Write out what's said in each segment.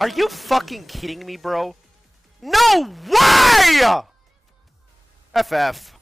Are you fucking kidding me, bro? No way! FF.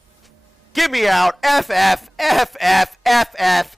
Get me out. FF. FF. FF. FF.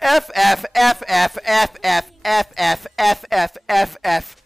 FF. FF. FF. FF. FF. FF. FF. FF!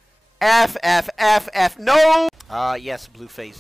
FF! FF! FF! No! Uh, yes, Blueface.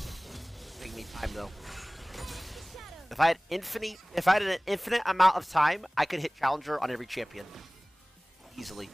Take me time, though. If I had infinite, if I had an infinite amount of time, I could hit Challenger on every champion. Easily.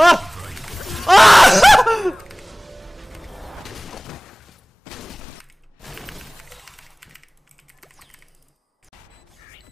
Ah! Ah!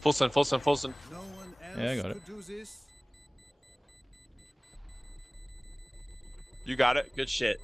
Full send, full send, full send. No one else Yeah, I got it. do this. You got it. Good shit.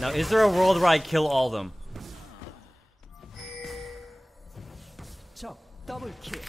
Now, is there a world where I kill all of them? Chop, double kill.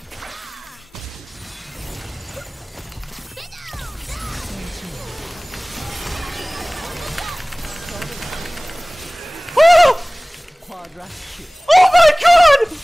Oh my god!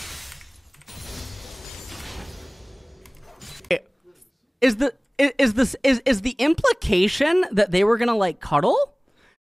Is the is, is this is is the implication that they were gonna like cuddle?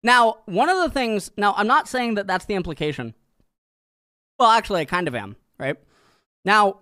Now, one of the things. Now, I'm not saying that that's the implication. Well, actually, I kind of am. Right now,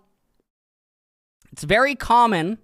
it's very common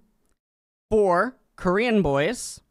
for Korean boys,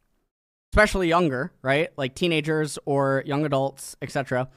especially younger, right, like teenagers or young adults, etc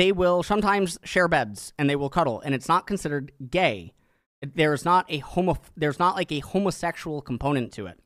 they will sometimes share beds and they will cuddle and it's not considered gay there's not a homo there's not like a homosexual component to it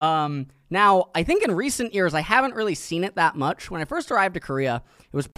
um now i think in recent years i haven't really seen it that much when i first arrived to korea it was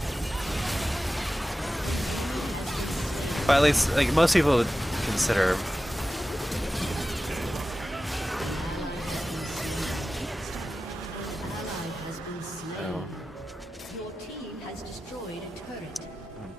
at least, like, most people would consider.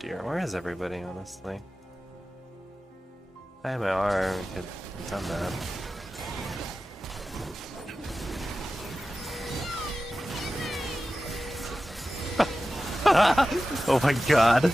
Dear, where is everybody, honestly? If I had my arm, could have done that. oh my god.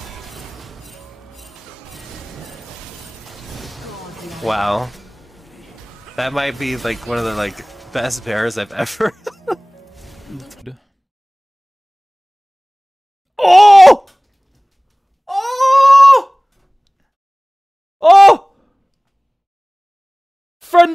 Wow. That might be like one of the like best bears I've ever oh oh oh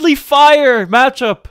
friendly fire matchup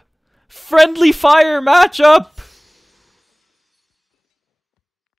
friendly fire matchup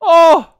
oh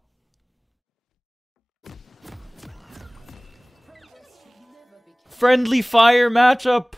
friendly fire matchup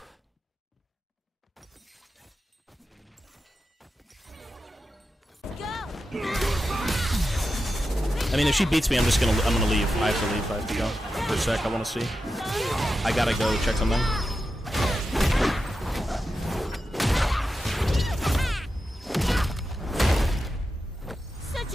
I mean, if she beats me, I'm just gonna I'm gonna leave. I have to leave. I have to go for a sec. I want to see. I gotta go check something.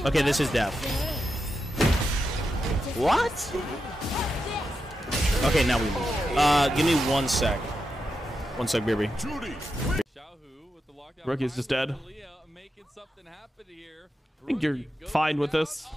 Okay, this is death. What? Okay, now we move. Uh, give me one sec. One sec, Beerby. Rookie's just dead. I think you're fine with this.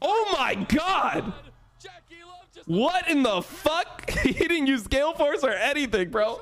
Oh my god! What in the fuck? he didn't use Galeforce or anything, bro.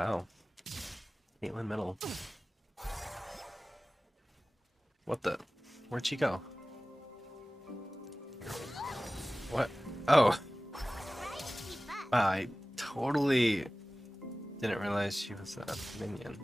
Wow. Caitlyn middle. What the? Where'd she go? What? Oh. I totally didn't realize she was a minion.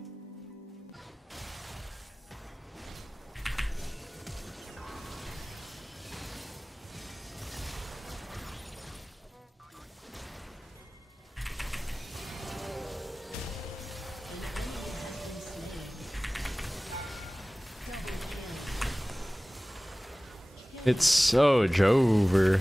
It's so Jover.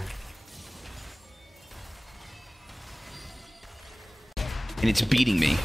and it's beating me.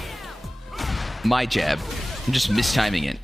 My jab. I'm just mistiming it.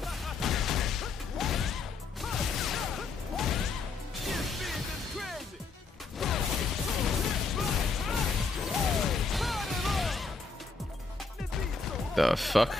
The fuck?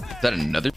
Is that another?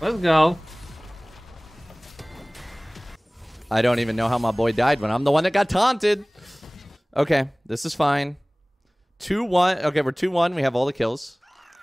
Let's go. I don't even know how my boy died when I'm the one that got taunted. Okay, this is fine. 2 1. Okay, we're 2 1. We have all the kills.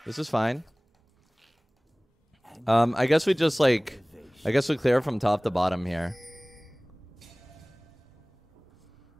This is fine. Um, I guess we just like. I guess we clear from top to bottom here.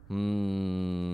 Hmm.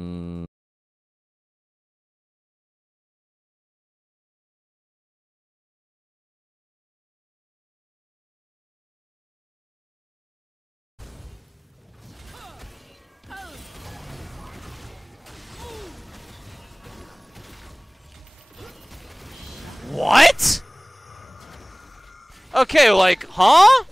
Okay, like, huh?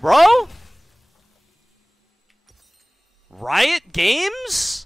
Bro? Riot Games?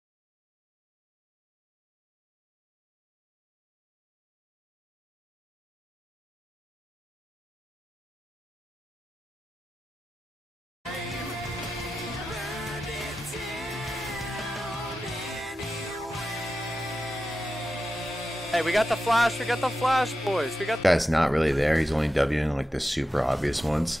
Hey, we got the flash, we got the flash, boys. We got the Guy's not really there. He's only Wing like the super obvious ones.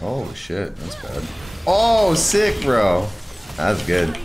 Oh shit, that's bad. Oh, sick, bro. That's good.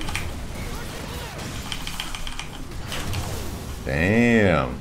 Damn.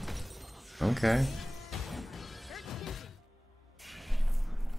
Okay.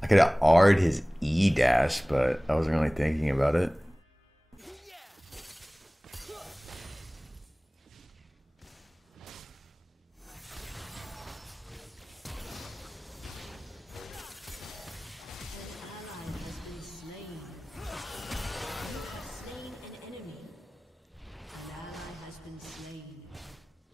I could have R'd his E dash, but I wasn't really thinking about it.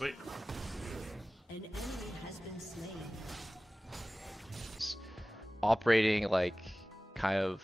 Sweet. An enemy has been slain. operating like kind of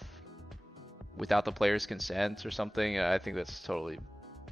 without the player's consent or something, I think that's totally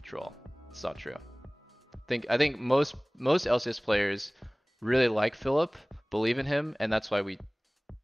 troll. It's not true. I think I think most most LCS players really like Phillip, believe in him, and that's why we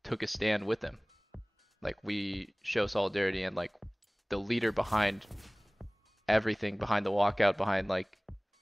took a stand with him. Like we show solidarity and like the leader behind everything, behind the walkout, behind like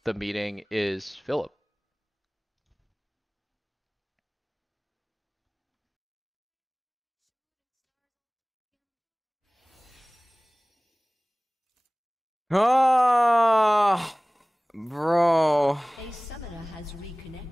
the meeting is Phillip. Ah, bro. A summoner has reconnected.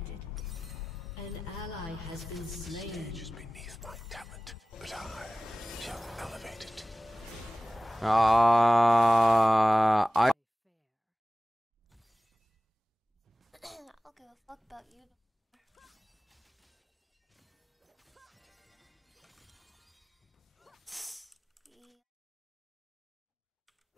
An ally has been slain. beneath my talent, but I shall elevate it. Ah.